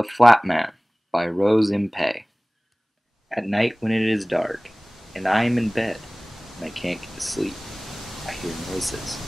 The Flat Man by Rose Impey. At night when it is dark, and I am in bed, and I can't get to sleep, I hear noises.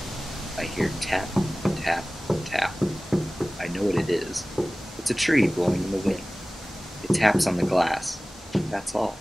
I hear tap, tap, tap. I know what it is. It's a tree blowing in the wind. It taps on the glass. That's all.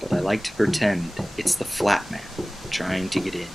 But I like to pretend it's the flat man trying to get in.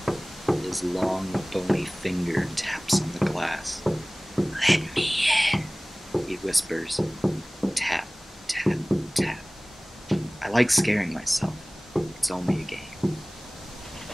His long, bony finger taps on the glass. Let me in, he whispers. Tap, tap, tap. I like scaring myself. It's only a game.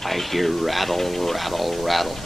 I hear rattle, rattle, rattle.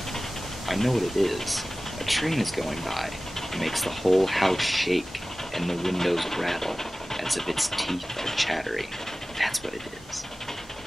I know what it is. A train is going by. It makes the whole house shake, and the windows rattle as if its teeth are chattering. That's what it is.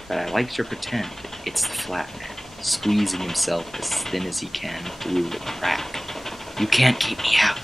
But I like to pretend it's the flat man, squeezing himself as thin as he can through the crack. You can't keep me out.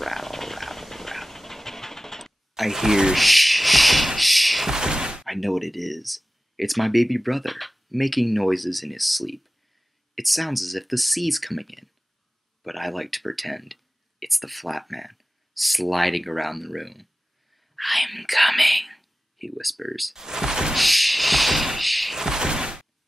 Rattle, rattle, rattle. I hear shh, shh, shh. I know what it is. It's my baby brother, making noises in his sleep. It sounds as if the sea's coming in. But I like to pretend it's the flat man, sliding around the room. I'm coming, he whispers. Shh.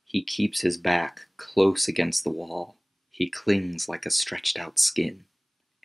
He keeps his back close against the wall. He clings like a stretched out skin.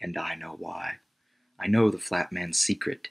And I know why. I know the flat man's secret.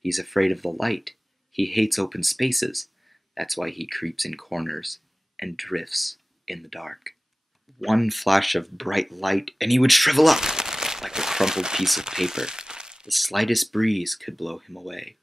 He's afraid of the light. He hates open spaces. That's why he creeps in corners and drifts in the dark. One flash of bright light, and he would shrivel up like a crumpled piece of paper. The slightest breeze could blow him away.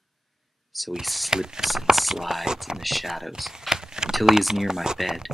So he slips and slides in the shadows until he is near my bed.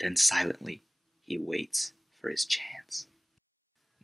Then silently he waits for his chance.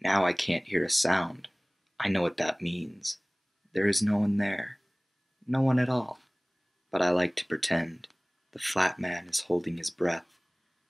Now I can't hear a sound. I know what that means. There is no one there. No one at all. But I like to pretend. The flat man is holding his breath.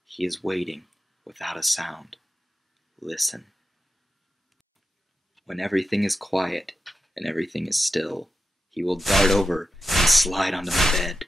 He is waiting without a sound. Listen. When everything is quiet and everything is still, he will dart over and slide onto my bed.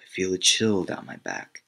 I feel a chill down my back.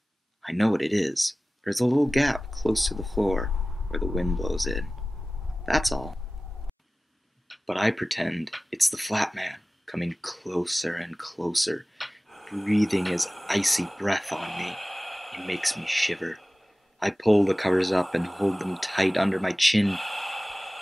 I know what it is. There's a little gap close to the floor where the wind blows in. That's all. But I pretend it's the flat man coming closer and closer, breathing his icy breath on me. It makes me shiver. I pull the covers up and hold them tight under my chin.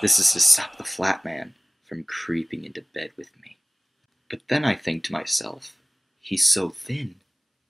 This is to stop the flat man from creeping into bed with me. But then I think to myself, he's so thin,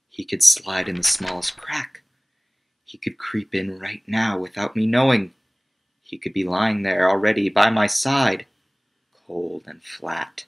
he could slide in the smallest crack. He could creep in right now without me knowing. He could be lying there already by my side, cold and flat.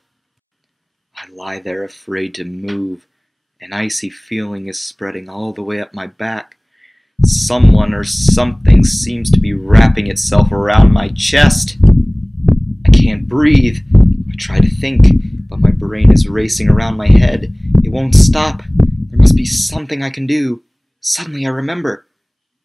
I lie there afraid to move. An icy feeling is spreading all the way up my back. Someone or something seems to be wrapping itself around my chest. I can't breathe. I try to think, but my brain is racing around my head. It won't stop. There must be something I can do. Suddenly I remember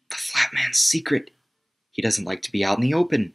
the flat man's secret. He doesn't like to be out in the open.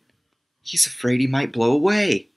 He's afraid he might blow away.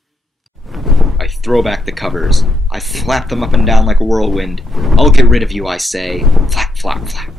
I throw back the covers. I flap them up and down like a whirlwind. I'll get rid of you, I say. Flap, flap, flap.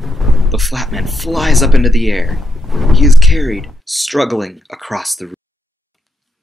The flat man flies up into the air. He is carried, struggling, across the room.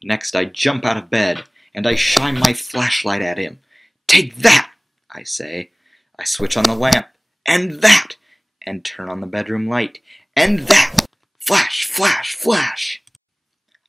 Next, I jump out of bed and I shine my flashlight at him. Take that, I say. I switch on the lamp, and that, and turn on the bedroom light, and that. Flash, flash, flash.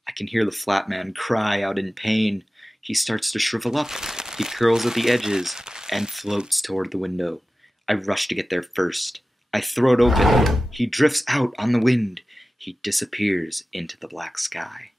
I can hear the flat man cry out in pain. He starts to shrivel up. He curls at the edges and floats toward the window. I rush to get there first. I throw it open. He drifts out on the wind. He disappears into the black sky.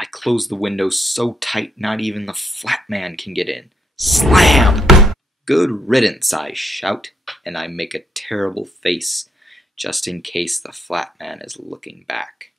I close the window so tight not even the flat man can get in. Slam! Good riddance, I shout, and I make a terrible face, just in case the flat man is looking back.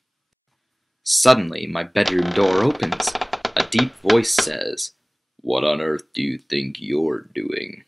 Suddenly, my bedroom door opens. A deep voice says, What on earth do you think you're doing?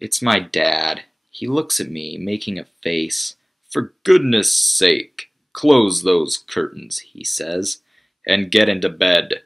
It's my dad. He looks at me, making a face. For goodness sake, close those curtains, he says, and get into bed.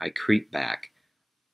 I creep back.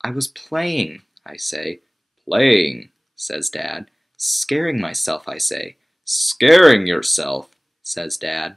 I was playing, I say. Playing, says Dad. Scaring myself, I say. Scaring yourself, says Dad.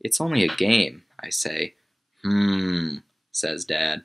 It's only a game, I say. Hmm, says Dad.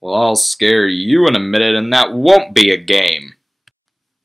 Well, I'll scare you in a minute, and that won't be a game.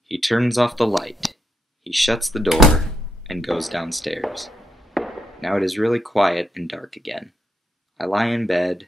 He turns off the light. He shuts the door and goes downstairs. Now it is really quiet and dark again. I lie in bed.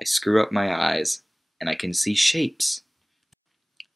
I screw up my eyes, and I can see shapes.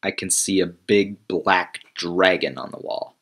I can see a big black dragon on the wall.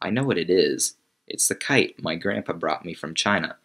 I know what it is. It's the kite my grandpa brought me from China.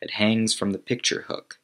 It hangs from the picture hook.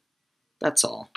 That's all.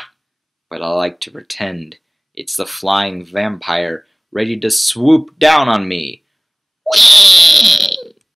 But I like to pretend it's the flying vampire ready to swoop down on me